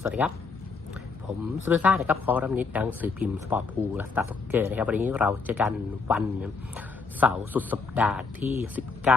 สวัสดีครับ ผมสุรซ่านะครับคอรัมนิดหนังสือพิมพ์สปอร์ตพูและสตาร์สเกอร์นะครับ วันนี้เราเจอกันวันเสาร์สุดสัปดาห์ที่ 19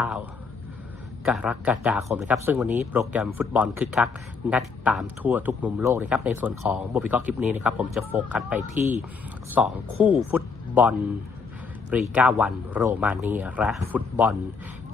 กรกฎาคมนะครับ ซึ่งวันนี้โปรแกรมฟุตบอลคึกคักนัดติดตามทั่วทุกมุมโลกนะครับ ในส่วนของบบิกอคลิปนี้นะครับ ผมจะโฟกัสไปที่ 2 คู่ฟุตบอลรีกาวันโรมาเนีย และฟุตบอล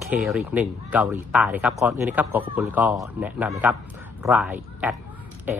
เคริกหนึ่งเกาหลีใต้นะครับก่อนอื่นนะครับขอขอบคุณก็แนะนำนะครับราย at SWN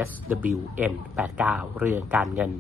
SWN89 เรื่องการเงิน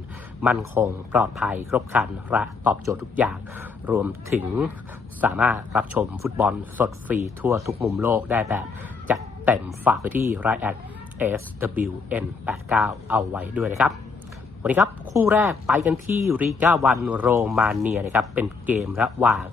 มั่นคงปลอดภัยครบครันและตอบโจทย์ทุกอย่าง รวมถึงสามารถรับชมฟุตบอลสดฟรีทั่วทุกมุมโลกได้แบบจัดเต็มฝากไปที่ราย at SWN 89 เอาไว้ด้วยนะครับ วันนี้ครับ คู่แรกไปกันที่ริกาวันโรมาเนียนะครับ เป็นเกมระหว่าง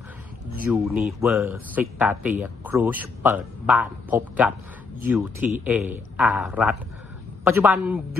ยูนิเวอร์ซิตาเตียครูชเปิดบ้านพบกับ UTA อารัต ปัจจุบัน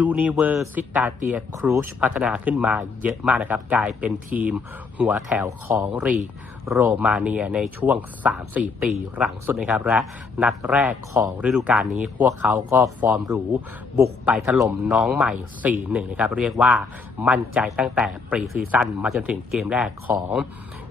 Universitatea Cluj พัฒนาขึ้นมาเยอะมากนะครับ กลายเป็นทีมหัวแถวของรีกโรมาเนียในช่วง 3-4 ปีหลังสุดนะครับ และนัดแรกของฤดูกาลนี้ พวกเขาก็ฟอร์มหรูบุกไปถล่มน้องใหม่ 4-1 นะครับ เรียกว่ามั่นใจตั้งแต่ปรีซีซั่นมาจนถึงเกมแรกของ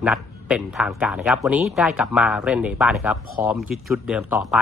นัด เป็นทางการนะครับ วันนี้ได้กลับมาเล่นในบ้านนะครับ พร้อมยึดชุดเดิมต่อไป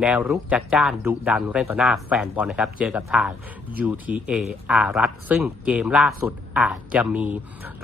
แนวรุกจัดจ้านดุดันเล่นต่อหน้าแฟนบอลนะครับ เจอกับทาง UTA อารัตซึ่งเกมล่าสุดอาจจะมี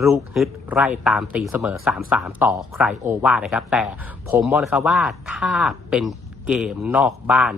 ลูกฮึดไร่ตามตีเสมอ 3-3 ต่อใครโอวานะครับ แต่ผมมองนะครับว่าถ้าเป็นเกมนอกบ้าน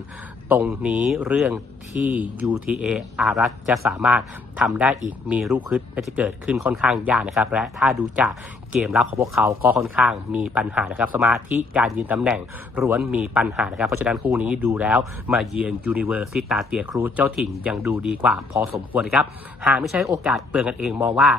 ตรงนี้เรื่องที่ UTA อารัตจะสามารถทำได้อีกมีลูกคึดและจะเกิดขึ้นค่อนข้างยากนะครับ และถ้าดูจากเกมรับของพวกเขาก็ค่อนข้างมีปัญหานะครับ สมาธิการยืนตำแหน่งร้วนมีปัญหานะครับ เพราะฉะนั้นคู่นี้ดูแล้วมาเยือน University เตียครูเจ้าถิ่นยังดูดีกว่าพอสมควรนะครับ หากไม่ใช่โอกาสเปลืองกันเองมองว่า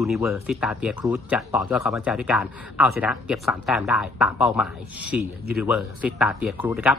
University เตียครูจะต่อยอดความมั่นใจด้วยการเอาชนะเก็บ3แต้มได้ตามเป้าหมายเชียร์ University เตียครูนะครับ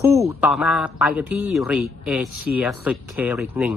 คู่ต่อมาไปกันที่รีกเอเชียศึกเครีกหนึ่ง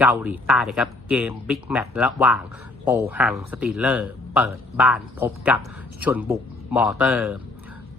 เกาหลีใต้นะครับ เกมบิ๊กแมตช์ระหว่างโปหังสตีลเลอร์ เปิดบ้านพบกับชนบุกมอเตอร์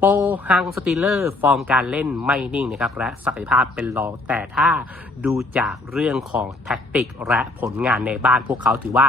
โปฮังสตีลเลอร์ฟอร์มการเล่นไม่นิ่งนะครับและศักยภาพเป็นรอง แต่ถ้าดูจากเรื่องของแท็กติกและผลงานในบ้านพวกเขาถือว่า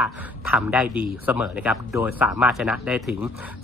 ทำได้ดีเสมอนะครับ โดยสามารถชนะได้ถึง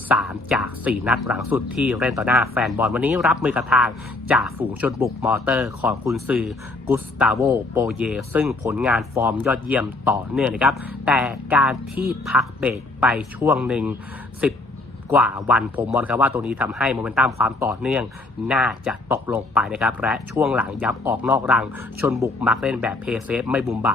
3 จาก 4 นัดหลังสุดที่เล่นต่อหน้าแฟนบอลวันนี้รับมือกับทางจากฝูงชนบุกมอเตอร์ของคุณซือกุสตาโวโปเย ซึ่งผลงานฟอร์มยอดเยี่ยมต่อเนื่องนะครับ แต่การที่พักเบรกไปช่วงหนึ่ง10 กว่าวันผมมองครับว่าตรงนี้ทำให้โมเมนตัมความต่อเนื่องน่าจะตกลงไปนะครับและช่วงหลังยับออกนอกรัง ชนบุกมักเล่นแบบเพย์เซฟไม่บุมบ่า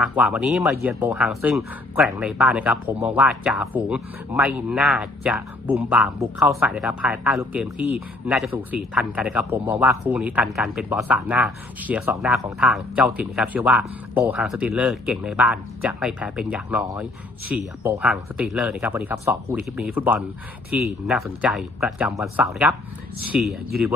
มากกว่าวันนี้มาเยือนโปฮังซึ่งแกร่งในบ้านนะครับ ผมมองว่าจ่าฝูงไม่น่าจะบุมบ่ามบุกเข้าใส่นะครับภายใต้ลูกเกมที่น่าจะสูสีทันกันนะครับ ผมมองว่าคู่นี้ทันกันเป็นบอลสามหน้าเชียร์สองหน้าของทางเจ้าถิ่นนะครับเชื่อว่าโปฮังสติลเลอร์เก่งในบ้านจะไม่แพ้เป็นอย่างน้อยเชียร์โปฮังสติลเลอร์นะครับวันนี้ครับสองคู่ในคลิปนี้ฟุตบอลที่น่าสนใจประจำวันเสาร์นะครับเชียร์ยูนิเว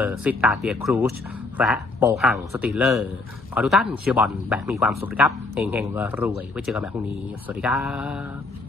อร์ซิตาเตียครูชและโปหังสติเลอร์ ขอทุกท่านเชียร์บอลแบบมีความสุขนะครับเฮงๆรวยไว้เจอกันแบบพรุ่งนี้ สวัสดีครับ